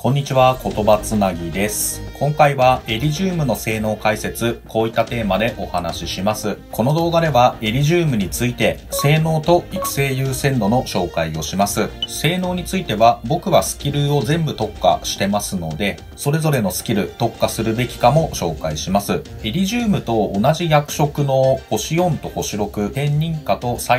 こんにちは、言葉つなぎです。今回はエリジウムの性能解説、こういったテーマでお話しします。この動画ではエリジウムについて、性能と育成優先度の紹介をします。性能については僕はスキルを全部特化してますので、それぞれのスキル特化するべきかも紹介します。エリジウムと同じ役職の星4と星6、天人化とサ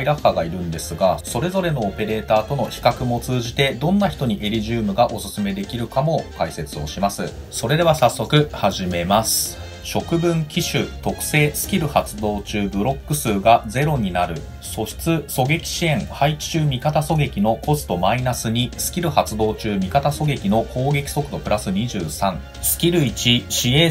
イラッハがいるんですが、それぞれのオペレーターとの比較も通じて、どんな人にエリジウムがおすすめできるかも解説をします。それでは早速始めます。食分機種特性スキル発動中ブロック数が0になる。素質狙撃支援配置中味方狙撃のコストマイナス2スキル発動中味方狙撃の攻撃速度プラス23スキル1指令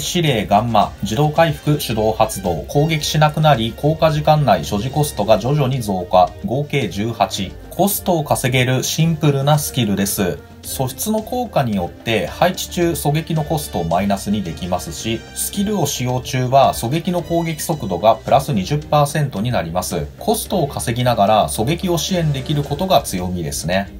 指令ガンマ自動回復手動発動。攻撃しなくなり効果時間内所持コストが徐々に増加。合計18コストを稼げるシンプルなスキルです。素質の効果によって配置中狙撃のコストをマイナスにできますし、スキルを使用中は狙撃の攻撃速度がプラス20%になります。コストを稼ぎながら狙撃を支援できることが強みですね。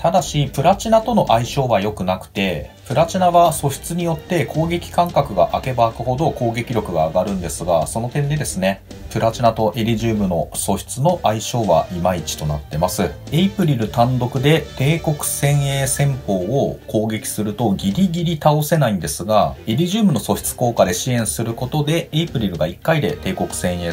ただし、プラチナとの相性は良くなくて、プラチナは素質によって攻撃間隔が空けば空くほど攻撃力が上がるんですが、その点でですね、プラチナとエリジウムの素質の相性はいまいちとなってます。エイプリル単独で帝国先鋭戦法を攻撃するとギリギリ倒せないんですが、エリジウムの素質効果で支援することで、エイプリルが1回で帝国先鋭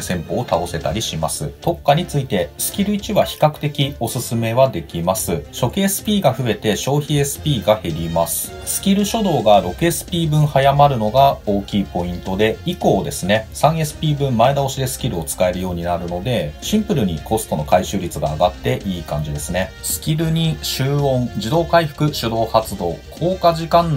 戦法を倒せたりします。特化について、スキル1は比較的おすすめはできます。初期 SP が増えて消費 SP が減ります。スキル初動が 6SP 分早まるのが大きいポイントで、以降ですね、3SP 分前倒しでスキルを使えるようになるので、シンプルにコストの回収率が上がっていい感じですね。スキルに集音、自動回復、手動発動、効果時間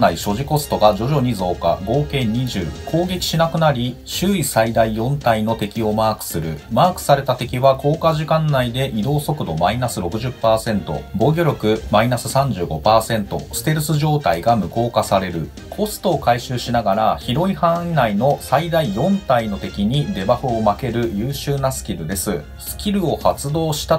内所持コストが徐々に増加、合計20、攻撃しなくなり、周囲最大4体の敵をマークする。マークされた敵は効果時間内で移動速度マイナス60%、防御力マイナス35%、ステルス状態が無効化される。コストを回収しながら広い範囲内の最大4体の敵にデバフを負ける優秀なスキルです。スキルを発動した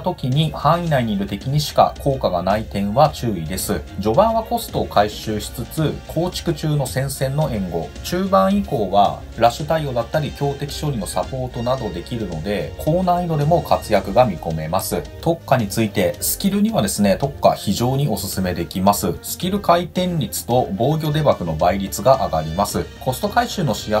時に範囲内にいる敵にしか効果がない点は注意です。序盤はコストを回収しつつ構築中の戦線の援護。中盤以降はラッシュ対応だったり強敵処理のサポートなどできるので高難易度でも活躍が見込めます。特化についてスキルにはですね、特化非常常におすすめできます。スキル回転率と防御デバフの倍率が上がります。コスト回収のしや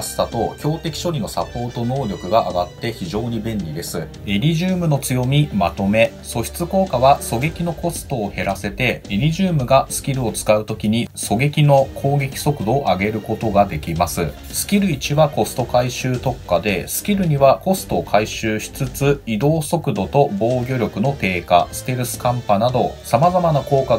すさと強敵処理のサポート能力が上がって非常に便利です。エリジウムの強みまとめ。素質効果は狙撃のコストを減らせて、エリジウムがスキルを使うときに狙撃の攻撃速度を上げることができます。スキル1はコスト回収特化で、スキル2はコストを回収しつつ移動速度と防御力の低下、ステルスカンパなど様々な効果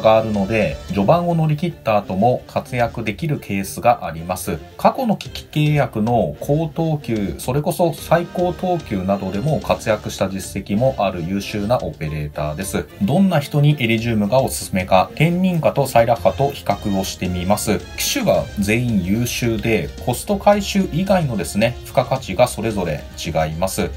があるので、序盤を乗り切った後も活躍できるケースがあります。過去の危機契約の高等級、それこそ最高等級などでも活躍した実績もある優秀なオペレーターです。どんな人にエリジウムがおすすめか、天人化とサイラッハと比較をしてみます。機種は全員優秀で、コスト回収以外のですね、付加価値がそれぞれ違います。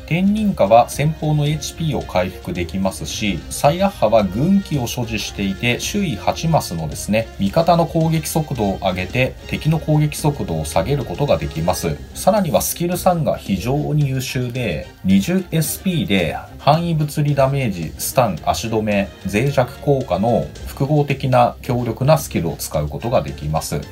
天人化は先方の HP を回復できますし、サイラッハは軍機を所持していて、で周囲8マスのですね、味方の攻撃速度を上げて、敵の攻撃速度を下げることができます。さらにはスキル3が非常に優秀で、20SP で範囲物理ダメージ、スタン、足止め、脆弱効果の複合的な強力なスキルを使うことができます。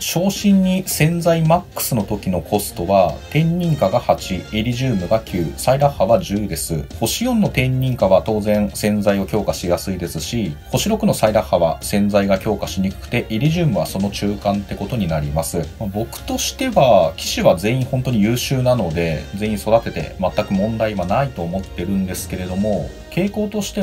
昇進に潜在マックスの時のコストは、天人化が8、エリジウムが9、サイラッハは10です。星4の天人化は当然潜在を強化しやすいですし、星6のサイラッハは潜在が強化しにくくて、エリジウムはその中間ってことになります。ま僕としては、騎士は全員本当に優秀なので、全員育てて全く問題はないと思ってるんですけれどども、傾向として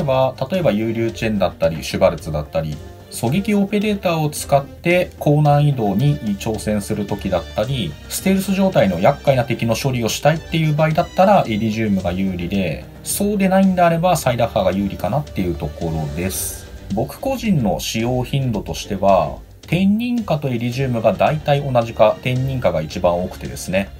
は、例えば有流チェーンだったり、シュバルツだったり、狙撃オペレーターを使って高難易度に挑戦する時だったり、ステルス状態の厄介な敵の処理をしたいっていう場合だったらエリジウムが有利で、そうでないんであればサイダッハが有利かなっていうところです。僕個人の使用頻度としては、天人化とエリジウムが大体同じか、天人化が一番多くてですね、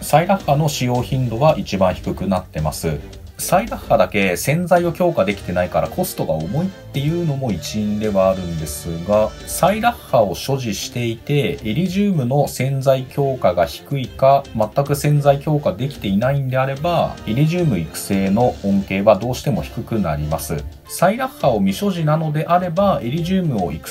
サイラッハの使用頻度は一番低くなってます。サイダッハだけ洗剤を強化できてないからコストが重いっていうのも一因ではあるんですが、サイダッハを所持していて、エリジウムの洗剤強化が低いか、全く洗剤強化できていないんであれば、エリジウム育成の恩恵はどうしても低くなります。サイラッハを未所持なのであれば、エリジウムを育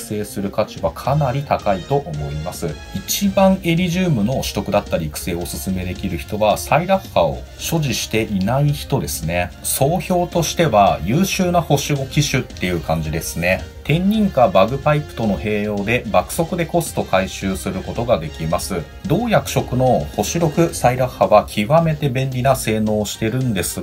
成する価値はかなり高いと思います。一番エリジウムの取得だったり育成をお勧めできる人は、サイラッハを所持していない人ですね。総評としては優秀な保守機種っていう感じですね。天人かバグパイプとの併用で爆速でコスト回収することができます。同薬色の星6サイラッハは極めて便利な性能をしてるんです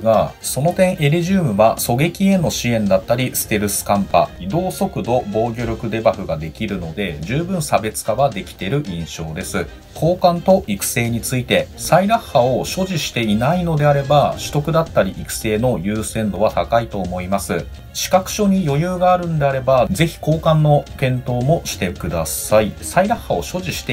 が、その点エリジウムは狙撃への支援だったりステルスカンパ、移動速度、防御力デバフができるので十分差別化はできてる印象です。交換と育成について、サイラッハを所持していないのであれば、取得だったり育成の優先度は高いと思います。資格書に余裕があるんであれば、ぜひ交換の検討もしてください。サイラッハを所持して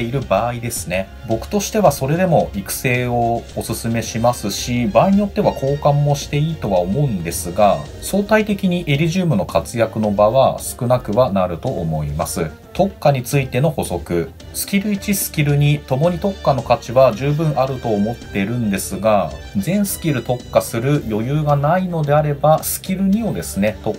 いる場合ですね。僕としてはそれでも育成をお勧めしますし、場合によっては交換もしていいとは思うんですが、相対的にエリジウムの活躍の場は少なくはなると思います。特化についての補足。スキル1、スキル2、ともに特化の価値は十分あると思ってるんですが、全スキル特化する余裕がないのであれば、スキル2をですね、特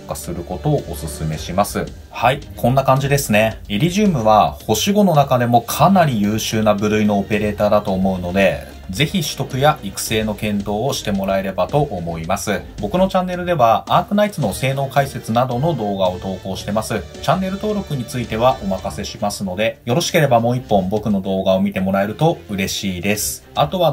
化することをお勧めします。はい、こんな感じですね。イリジウムは星5の中でもかなり優秀な部類のオペレーターだと思うので、ぜひ取得や育成の検討をしてもらえればと思います。僕のチャンネルではアークナイツの性能解説などの動画を投稿してます。チャンネル登録についてはお任せしますので、よろしければもう一本僕の動画を見てもらえると嬉しいです。あとは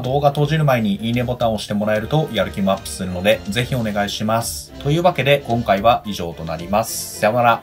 動画閉じる前にいいねボタンを押してもらえるとやる気もアップするので、ぜひお願いします。というわけで今回は以上となります。さよなら。